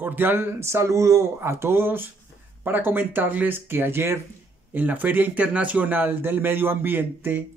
Cordial saludo a todos para comentarles que ayer en la Feria Internacional del Medio Ambiente,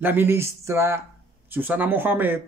la ministra Susana Mohamed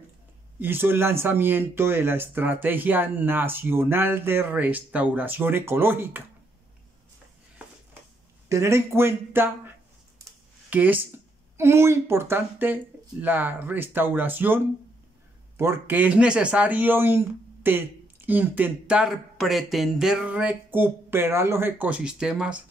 hizo el lanzamiento de la Estrategia Nacional de Restauración Ecológica. Tener en cuenta que es muy importante la restauración porque es necesario intentar intentar pretender recuperar los ecosistemas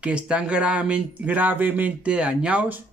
que están gravemente, dañados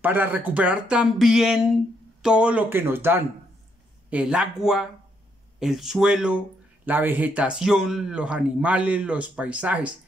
para recuperar también todo lo que nos dan, el agua, el suelo, la vegetación, los animales, los paisajes,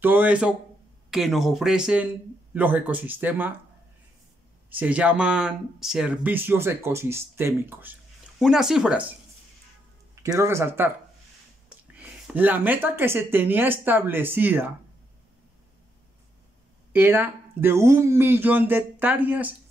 todo eso que nos ofrecen los ecosistemas se llaman servicios ecosistémicos. Unas cifras quiero resaltar, la meta que se tenía establecida era de un millón de hectáreas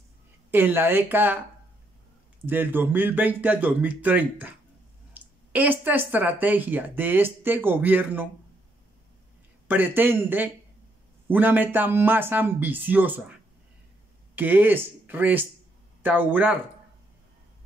en la década del 2020 al 2030. Esta estrategia de este gobierno pretende una meta más ambiciosa, que es restaurar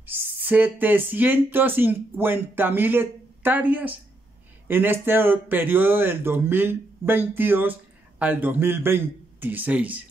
750 mil hectáreas en este periodo del 2022 al 2026.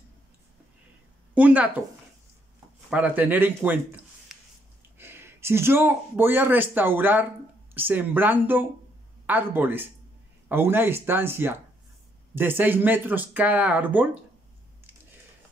Un dato para tener en cuenta. Si yo voy a restaurar sembrando árboles a una distancia de 6 metros cada árbol,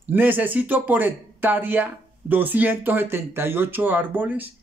necesito por hectárea 278 árboles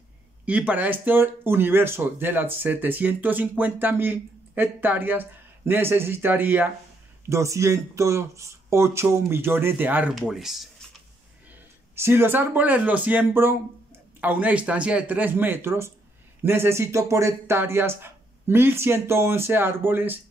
y para este universo de las 750 mil hectáreas necesitaría 208 millones de árboles. Si los árboles los siembro a una distancia de 3 metros, necesito por hectáreas 1111 árboles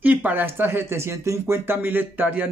y para estas 750 mil hectáreas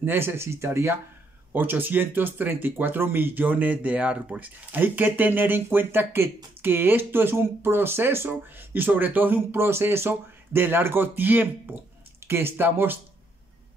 necesitaría 834 millones de árboles. Hay que tener en cuenta que, esto es un proceso y sobre todo es un proceso de largo tiempo, que estamos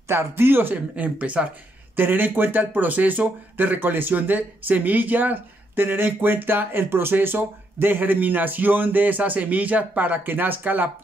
tardíos en, empezar. Tener en cuenta el proceso de recolección de semillas, tener en cuenta el proceso de germinación de esas semillas para que nazca la,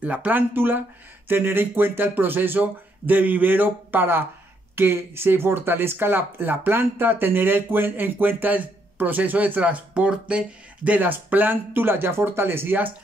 la plántula, tener en cuenta el proceso de vivero para que se fortalezca la, planta, tener en cuenta el proceso de transporte de las plántulas ya fortalecidas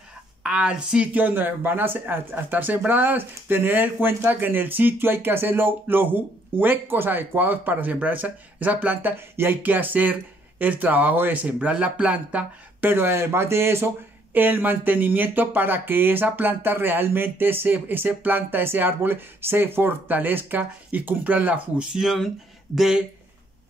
al sitio donde van a, estar sembradas, tener en cuenta que en el sitio hay que hacer los huecos adecuados para sembrar esa, esa planta y hay que hacer el trabajo de sembrar la planta, pero además de eso el mantenimiento para que esa planta realmente, se, ese planta, ese árbol se fortalezca y cumpla la fusión de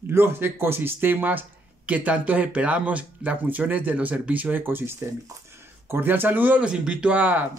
los ecosistemas que tanto esperamos, las funciones de los servicios ecosistémicos. Cordial saludo, los invito a,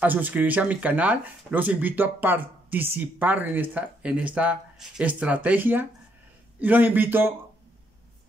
a suscribirse a mi canal, los invito a participar en esta, en esta estrategia y los invito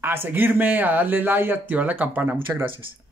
a seguirme, a darle like y activar la campana. Muchas gracias.